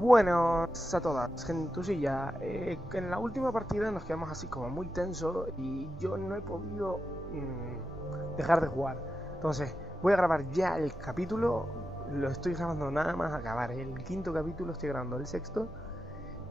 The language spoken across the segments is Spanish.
Buenos a todas, gentusilla. Eh, en la última partida nos quedamos así como muy tenso y yo no he podido mm, dejar de jugar. Entonces, voy a grabar ya el capítulo. Lo estoy grabando nada más acabar el quinto capítulo, estoy grabando el sexto.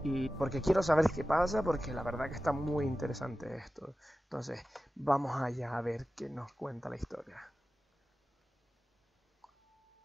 Y porque quiero saber qué pasa, porque la verdad que está muy interesante esto. Entonces, vamos allá a ver qué nos cuenta la historia.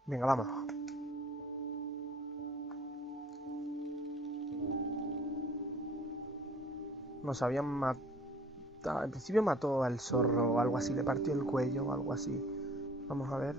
Venga, vamos. Nos habían matado. En principio mató al zorro o algo así, le partió el cuello o algo así. Vamos a ver.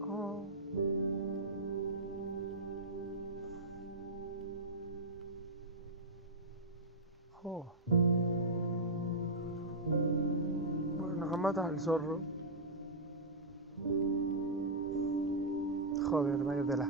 Oh. Oh. Bueno, nos han matado al zorro. Joder, vaya tela.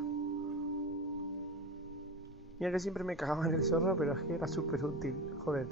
Mira que siempre me cagaba en el zorro, pero es que era súper útil. Joder.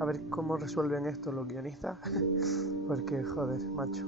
A ver cómo resuelven esto los guionistas. Porque, joder, macho.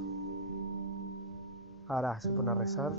Ahora se pone a rezar.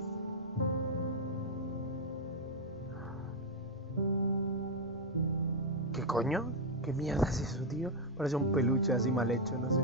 ¿Qué coño? ¿Qué mierda es eso, tío? Parece un peluche así mal hecho, no sé.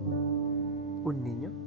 ¿Un niño?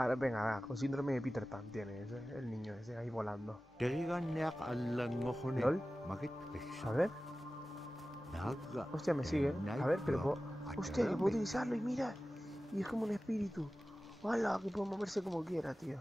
Ahora, venga, con síndrome de Peter Pan tiene ese, el niño ese ahí volando. ¿Lol? A ver. Hostia, me sigue. A ver, pero puedo... Hostia, que puedo utilizarlo y mira. Y es como un espíritu. ¡Hala! Que puede moverse como quiera, tío.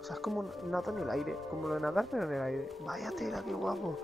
O sea, es como nada en el aire. Como lo de nadar, pero en el aire. Vaya tela, qué guapo.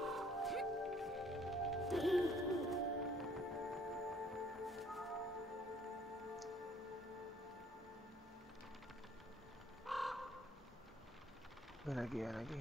Ven aquí, ven aquí.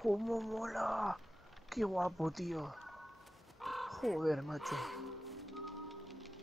¡Cómo mola! ¡Qué guapo, tío! Joder, macho.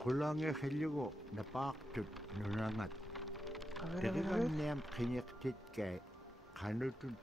Kullange hellugo na paaktut nunangat. Terigan neam kinyaktit kay kanutun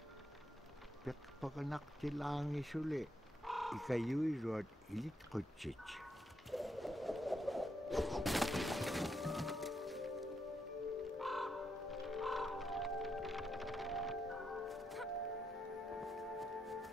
pekpaganak tilang isule ikayuiruat ilit kutsit.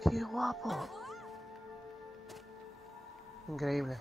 ¡Qué guapo! Increíble.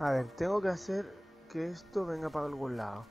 A ver, tengo que hacer que esto venga para algún lado.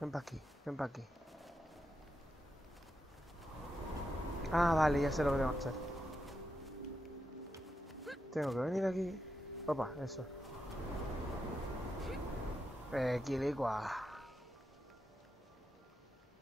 Ven para aquí, ven para aquí. Ah, vale, ya sé lo que tengo que hacer. Tengo que venir aquí. Opa, eso. Eh.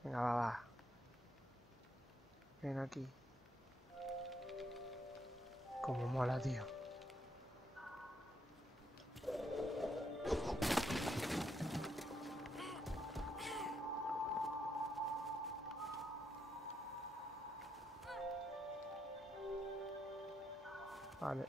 Venga, va, va. Ven aquí. Como mola, tío.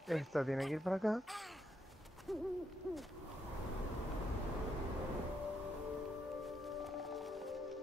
Esta tiene que ir para acá.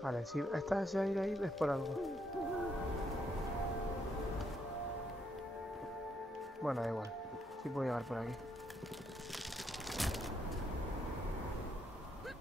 Vale, si esta desea ir ahí es por algo. Bueno, da igual. Sí puedo llegar por aquí.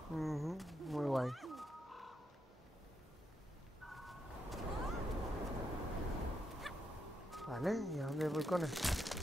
Ujú, muy guay. Vale, ¿y a dónde voy con él?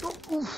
¡Oh, uf!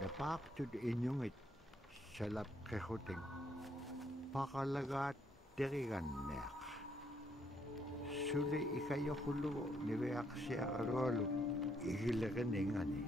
Napaktud inyungit sa lapkehuting. Pakalagat terigannek. Suli ikayokulu ni Beaxia Aroluk igilaganingani.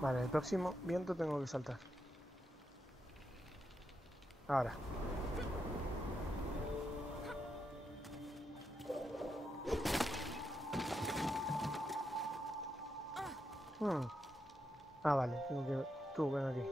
Vale, el próximo viento tengo que saltar. Ahora. Hmm. Ah, vale, tengo que Tú, ven aquí.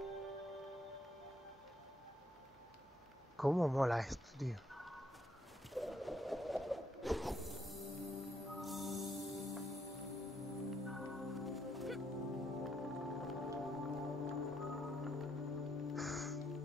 ¿Cómo mola esto, tío?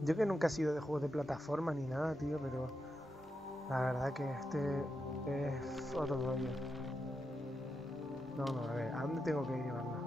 Yo que nunca he sido de juegos de plataforma ni nada, tío, pero la verdad que este es otro rollo. No, no, a ver, ¿a dónde tengo que llevarla?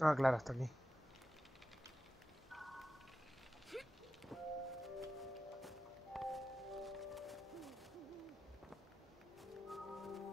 Ah, claro, hasta aquí.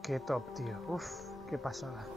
Qué top, tío. Uf, qué pasada.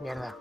Mierda.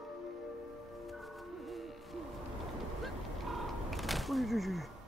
Uy, uy, uy.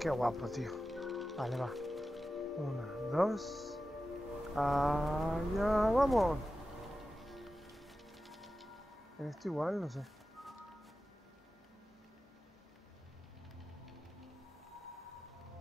Qué guapo, tío. Vale, va. Una, dos. Allá vamos. En esto igual, no sé.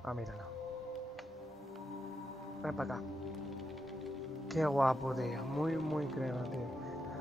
Ah, mira, no. Ven para acá. Qué guapo, tío. Muy, muy crema, tío.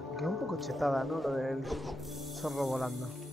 Aunque es un poco chetada, ¿no? Lo del zorro volando.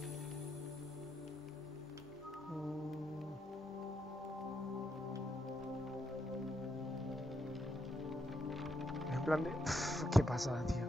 En plan de... Qué pasada, tío.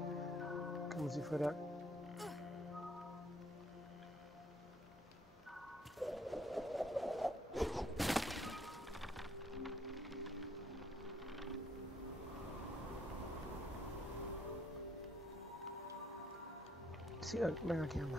Como si fuera... Sí, ven aquí, anda.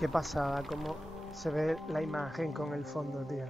Qué pasada, cómo se ve la imagen con el fondo, tío.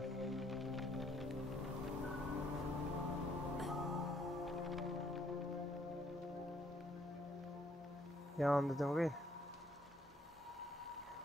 ¿Y a dónde tengo que ir?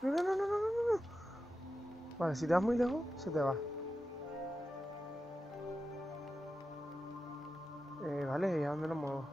No, no, no, no, no, no, no. Vale, si te vas muy lejos, se te va. Eh, vale, ¿y a dónde lo muevo?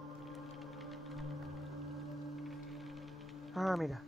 Ah, mira.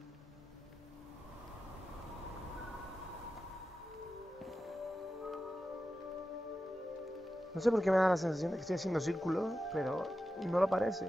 No sé por qué me da la sensación de que estoy haciendo círculos, pero no lo parece.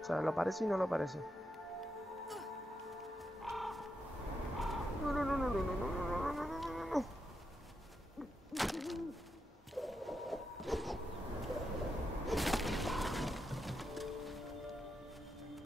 O sea, lo parece y no lo parece. No, no, no, no, no, no, no, no, no, no, no, no.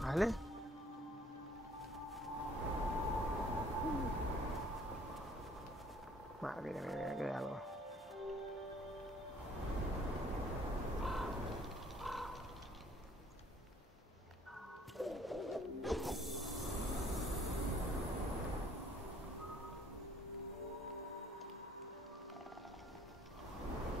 Vale. Vale, mira, mira, mira, que.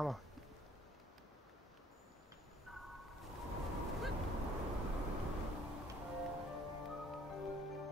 Vamos.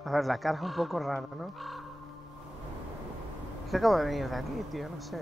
A ver, la cara es un poco rara, ¿no? Que acabo de venir de aquí, tío, no sé.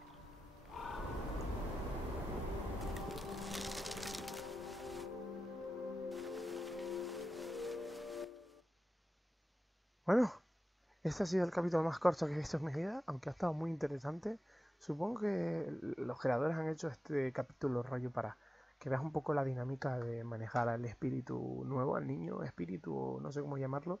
Este ha sido el capítulo más corto que he visto en mi vida, aunque ha estado muy interesante. Supongo que los creadores han hecho este capítulo rollo para que veas un poco la dinámica de manejar al espíritu nuevo, al niño espíritu, o no sé cómo llamarlo,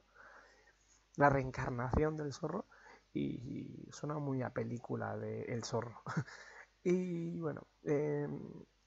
la reencarnación del zorro. y suena muy a película de El Zorro. y bueno, em,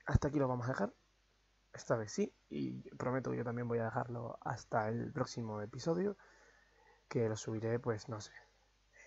hasta aquí lo vamos a dejar. Esta vez sí, y prometo que yo también voy a dejarlo hasta el próximo episodio, que lo subiré, pues no sé,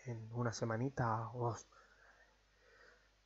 en una semanita o dos.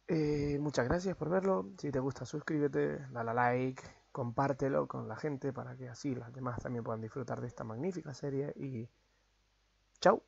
Eh, muchas gracias por verlo. Si te gusta, suscríbete, dale a like, compártelo con la gente para que así las demás también puedan disfrutar de esta magnífica serie. Y chao.